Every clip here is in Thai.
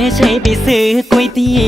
แม่ใช่ไปซื้อก๋วยเตี๋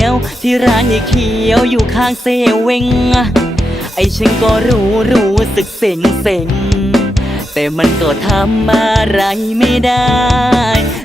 ยว ที่ร้านยายเขียวอยู่ข้างเซเว่งไอฉันก็รู้รู้สึกเซ็งเซ็งแต่มันก็ทำอะไรไม่ได้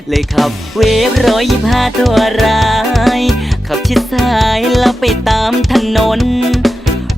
เลยขับเวฟร้อยยี่ห้าตัวร้าย ขับชิดซ้ายแล้วไปตามถนน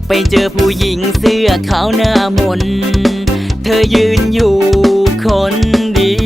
ไปเจอผู้หญิงเสื้อขาวหน้ามน เธอยืนอยู่คนเดี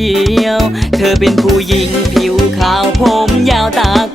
ยว เธอเป็นผู้หญิงผิวขาว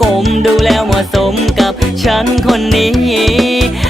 กลมดูแล้วเหมาะสมกับฉันคนนี้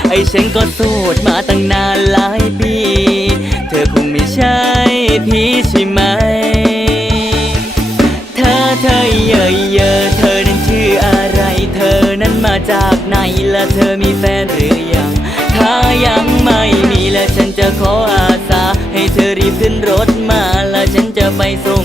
ไอ้ฉันก็โสดมาตั้งนานหลายปี เธอคงไม่ใช่พี่ใช่ไหม เธอเธอเยอะเยอะเธอนั้นชื่ออะไร เธอนั้นมาจากไหนและเธอมีแฟนหรือยัง ถ้ายังไม่มีและฉันจะขออาสา ให้เธอรีบขึ้นรถมาและฉันจะไปส่ง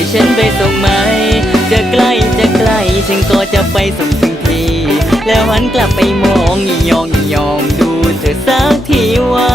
ให้ฉันไปส่งไหม จะใกล้จะใกล้ฉันก็จะไปส่งถึงที แล้วหันกลับไปมองอียองอียองดูเธอสักทีไว้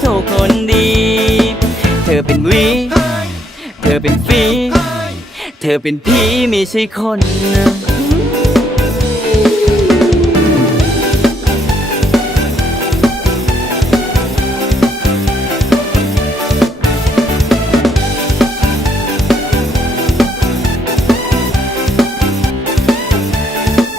โทษคนดี เธอเป็นวี เธอเป็นฟี เธอเป็นพี่ไม่ใช่คน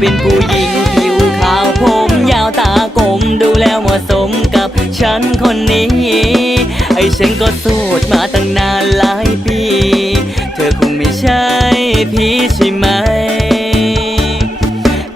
เป็นผู้หญิงผิวขาวผมยาวตากลมดูแล้วเหมาะสมกับฉันคนนี้ ไอ้ฉันก็โสดมาตั้งนานหลายปี เธอคงไม่ใช่พี่ใช่ไหม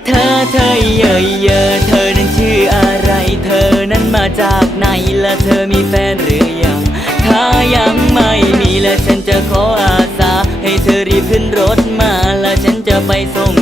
เธอเธอเยอะเยอะเธอนั้นชื่ออะไร เธอนั้นมาจากไหนและเธอมีแฟนหรือยัง ถ้ายังไม่มีและฉันจะขออาสา ให้เธอรีบขึ้นรถมาและฉันจะไปส่ง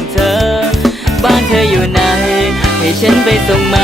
ฉันไปส่งไหม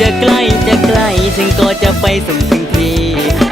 จะใกล้จะใกล้ฉันก็จะไปส่งถึงที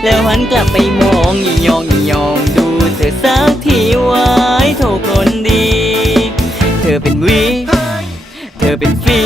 แล้วหันกลับไปมองอียองอียองดูเธอสักทีไว้โทษคนดี เธอเป็นวีเธอเป็นฟี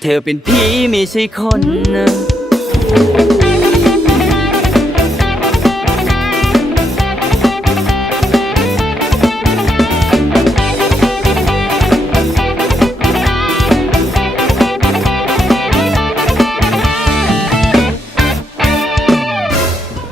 เธอเป็นพี่ไม่ใช่คนนะ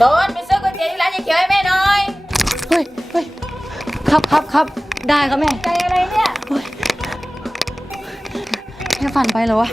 โดนไปซื้อก๋วยเตี๋ยวที่ร้านยายเขียวให้แม่หน่อยเฮ้ยเฮ้ยครับครับครับได้ครับแม่ใจอะไรเนี่ย แค่ฝันไปเหรอวะ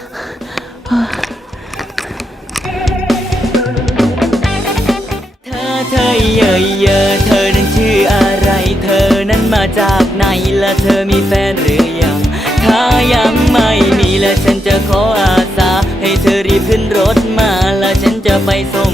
เธอเธอเยอะเยอะเธอนั้นชื่ออะไร เธอนั้นมาจากไหนและเธอมีแฟนหรือยัง ถ้ายังไม่มีและฉันจะขออาสา ให้เธอรีบขึ้นรถมาและฉันจะไปส่ง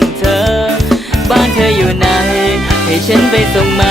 ให้ฉันไปส่งไหม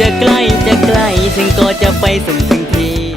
จะใกล้จะไกลฉันก็จะไปส่งถึงที